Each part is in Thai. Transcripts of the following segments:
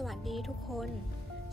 สวัสดีทุกคน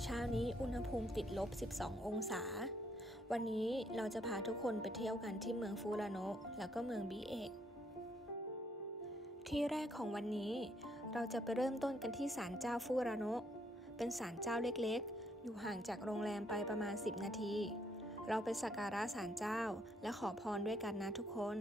เช้านี้อุณหภูมิติดลบ 12 องศา วันนี้เราจะพาทุกคนไปเที่ยวกันที่เมืองฟูรานโนแล้วก็เมืองบีเอะที่แรกของวันนี้ เราจะไปเริ่มต้นกันที่ศาลเจ้าฟูรานโนเป็นศาลเจ้าเล็กๆ อยู่ห่างจากโรงแรมไปประมาณ 10 นาที เราไปสักการะศาลเจ้าและขอพรด้วยกันนะทุกคน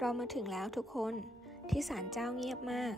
เรามาถึงแล้วทุกคน ที่ศาลเจ้าเงียบมาก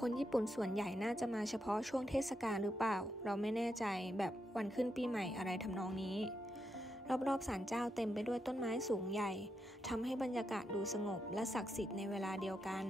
คนญี่ปุ่นส่วนใหญ่น่าจะมาเฉพาะช่วงเทศกาลหรือเปล่า เราไม่แน่ใจแบบวันขึ้นปีใหม่อะไรทำนองนี้ รอบๆศาลเจ้าเต็มไปด้วยต้นไม้สูงใหญ่ทำให้บรรยากาศดูสงบและศักดิ์สิทธิ์ในเวลาเดียวกัน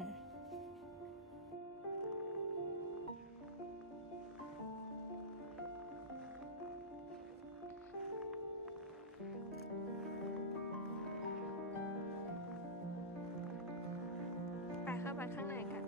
เข้าไปข้างในกัน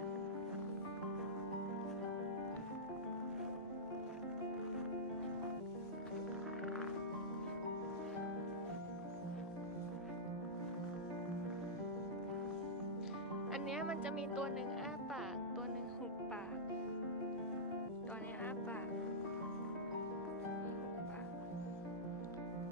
อันนี้มันจะมีตัวหนึ่งอ้าปาก ตัวหนึ่งหุบปาก ตัวนี้อ้าปากหุบปาก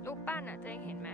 รูปปั้นอะเจงเห็นไหม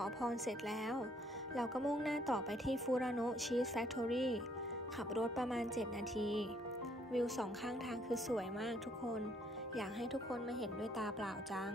อพรเสร็จแล้ว เราก็มุ่งหน้าต่อไปที่ฟูรานชีสแฟคทอรี่ขับรถประมาณ 7 นาที วิวสองข้างทางคือสวยมากทุกคน อยากให้ทุกคนมาเห็นด้วยตาเปล่าจัง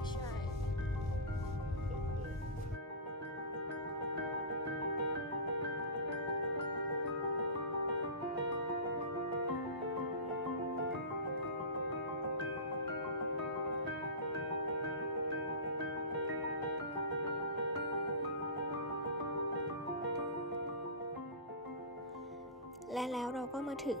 และแล้วเราก็มาถึง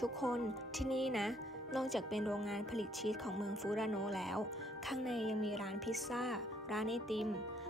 ทุกคนที่นี่นะ นอกจากเป็นโรงงานผลิตชีสของเมืองฟูรานโนแล้ว ข้างในยังมีร้านพิซซ่า ร้านไอติม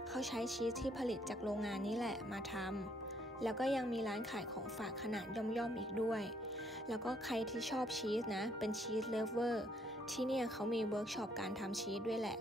เขาใช้ชีสที่ผลิตจากโรงงานนี้แหละมาทำแล้วก็ยังมีร้านขายของฝากขนาดย่อมๆอีกด้วย แล้วก็ใครที่ชอบชีสนะ เป็น cheese lover ที่เนี่ยเขามีเวิร์กช็อปการทำชีสด้วยแหละ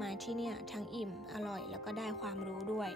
มาที่เนี่ยทั้งอิ่มอร่อยแล้วก็ได้ความรู้ด้วย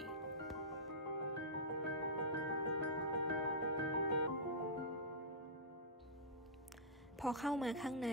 พอเข้ามาข้างใน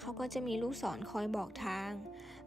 เขาก็จะมีลูกศรคอยบอกทาง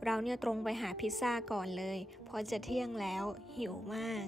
เราเนี่ยตรงไปหาพิซซ่าก่อนเลย พอจะเที่ยงแล้วหิวมาก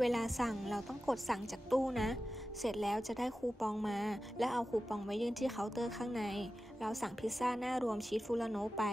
เวลาสั่งเราต้องกดสั่งจากตู้นะ เสร็จแล้วจะได้คูปองมา แล้วเอาคูปองไว้ยื่นที่เคาน์เตอร์ข้างใน เราสั่งพิซซ่าหน้ารวมชีสฟูลาโนไป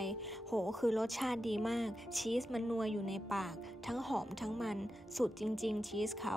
โห คือรสชาติดีมาก ชีสมันนัวอยู่ในปาก ทั้งหอมทั้งมัน สุดจริง ๆ ชีสเขา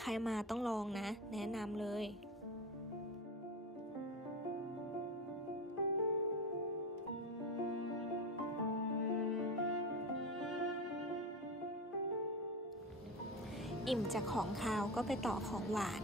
ใครมาต้องลองนะ แนะนำเลย อิ่มจากของคาวก็ไปต่อของหวาน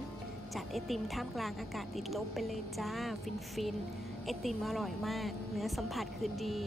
จัดไอติมท่ามกลางอากาศติดลบไปเลยจ้า ฟินฟินๆไอติมอร่อยมาก เนื้อสัมผัสคือดี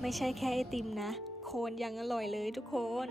ไม่ใช่แค่ไอติมนะ โคนยังอร่อยเลยทุกคน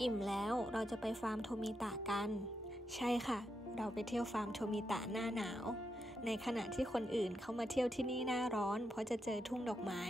อิ่มแล้วเราจะไปฟาร์มโทมิตะกัน ใช่ค่ะ เราไปเที่ยวฟาร์มโทมิตะหน้าหนาว ในขณะที่คนอื่นเขามาเที่ยวที่นี่หน้าร้อน เพราะจะเจอทุ่งดอกไม้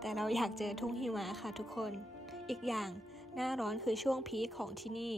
แต่เราอยากเจอทุ่งหิมะค่ะทุกคน อีกอย่าง หน้าร้อนคือช่วงพีคของที่นี่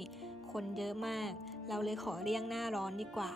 คนเยอะมาก เราเลยขอเลี่ยงหน้าร้อนดีกว่า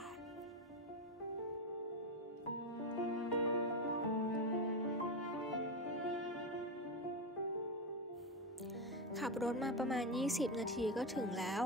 ขับรถมาประมาณ 20 นาทีก็ถึงแล้ว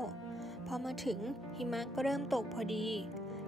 พอมาถึงหิมะก็เริ่มตกพอดี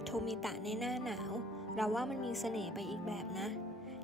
โทมิตะในหน้าหนาว เราว่ามันมีเสน่ห์ไปอีกแบบนะ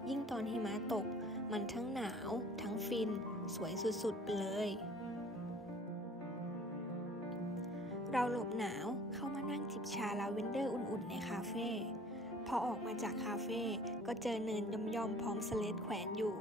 ยิ่งตอนหิมะตก มันทั้งหนาว ทั้งฟิน สวยสุดๆไปเลย หนาวเข้ามานั่งจิบชาลาเวนเดอร์อุ่นๆในคาเฟ่พอออกมาจากคาเฟ่ก็เจอเนินย่อมๆพร้อม sled แขวนอยู่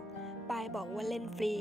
ป้ายบอกว่าเล่นฟรี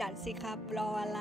จัดสิครับรออะไร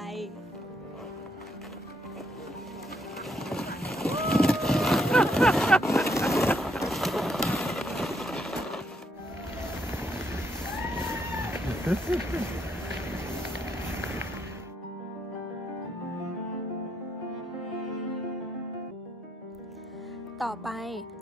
ต่อไป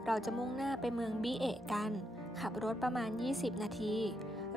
เราจะมุ่งหน้าไปเมืองบิเอะกัน ขับรถประมาณ 20 นาที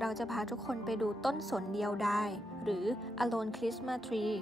เราจะพาทุกคนไปดูต้นสนเดียวดายหรือ Alone Christmas Tree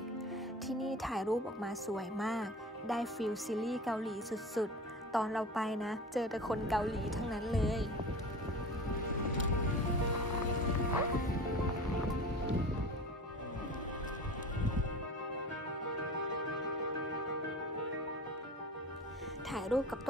ที่นี่ถ่ายรูปออกมาสวยมาก ได้ฟิลซีรีส์เกาหลีสุดๆ ตอนเราไปนะ เจอแต่คนเกาหลีทั้งนั้นเลย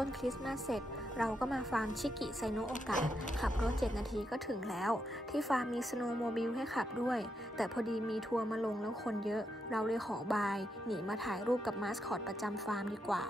ต้นคริสต์มาสเสร็จ เราก็มาฟาร์มชิกิไซโนะโอกะขับรถ 7 นาทีก็ถึงแล้ว ที่ฟาร์มมีสโนว์โมบิลให้ขับด้วย แต่พอดีมีทัวร์มาลงแล้วคนเยอะ เราเลยขอบาย หนีมาถ่ายรูปกับมาสคอตประจำฟาร์มดีกว่า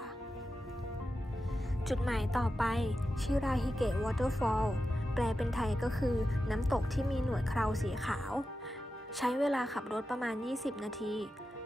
จุดหมายต่อไป ชิราฮิเกะ waterfall แปลเป็นไทยก็คือน้ำตกที่มีหนวดเคราสีขาว ใช้เวลาขับรถประมาณ 20 นาที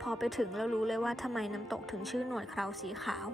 พอไปถึงแล้วรู้เลยว่าทำไมน้ำตกถึงชื่อหนวดเคราสีขาว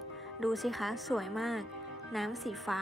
ดูสิคะ สวยมาก น้ำสีฟ้า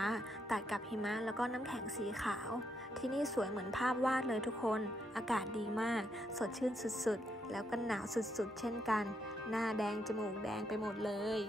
ตัดกับหิมะแล้วก็น้ำแข็งสีขาว ที่นี่สวยเหมือนภาพวาดเลยทุกคน อากาศดีมาก สดชื่นสุดๆ แล้วก็หนาวสุดๆ เช่นกัน หน้าแดงจมูกแดงไปหมดเลย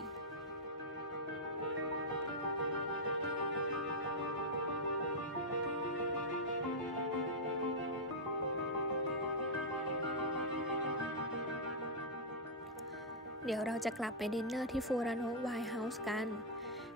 จะกลับไปดินเนอร์ที่ Furano Wine House กัน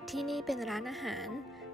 ที่นี่เป็นร้านอาหาร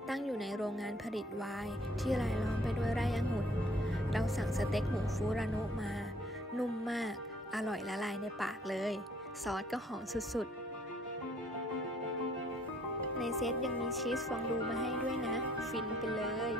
ตั้งอยู่ในโรงงานผลิตไวน์ที่รายล้อมไปด้วยไร่องุ่น เราสั่งสเต็กหมูฟูรานโนมา นุ่มมาก อร่อยละลายในปากเลย ซอสก็หอมสุดๆ ในเซตยังมีชีสฟองดูมาให้ด้วยนะ ฟินไปเลย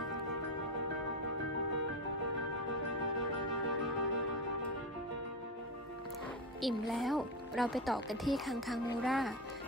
อิ่มแล้วเราไปต่อกันที่คังคังมูรา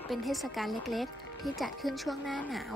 เป็นเทศกาลเล็กๆ ที่จัดขึ้นช่วงหน้าหนาว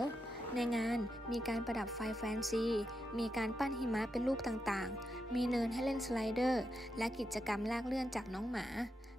ในงานมีการประดับไฟแฟนซี มีการปั้นหิมะเป็นรูปต่างๆ มีเนินให้เล่นสไลเดอร์ และกิจกรรมลากเลื่อนจากน้องหมา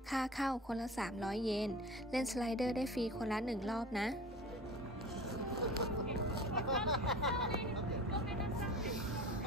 ค่าเข้าคนละ 300 เยน เล่นสไลเดอร์ได้ฟรีคนละ1รอบนะ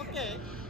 Okay. Go.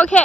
โอเค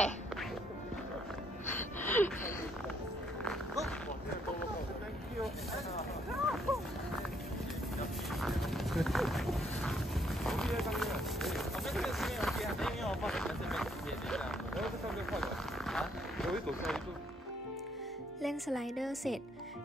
เล่นสไลเดอร์เสร็จ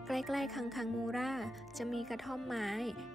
ใกล้ๆคังคังมูราจะมีกระท่อมไม้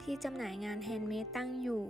ที่จำหน่ายงาน handmade ตั้งอยู่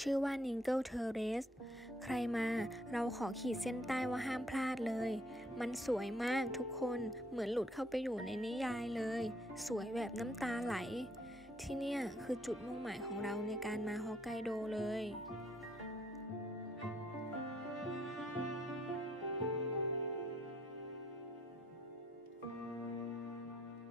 ชื่อว่า Ningle Terrace ใครมา เราขอขีดเส้นใต้ว่าห้ามพลาดเลย มันสวยมากทุกคนเหมือนหลุดเข้าไปอยู่ในนิยายเลย สวยแบบน้ำตาไหล ที่เนี่ยคือจุดมุ่งหมายของเราในการมาฮอกไกโดเลย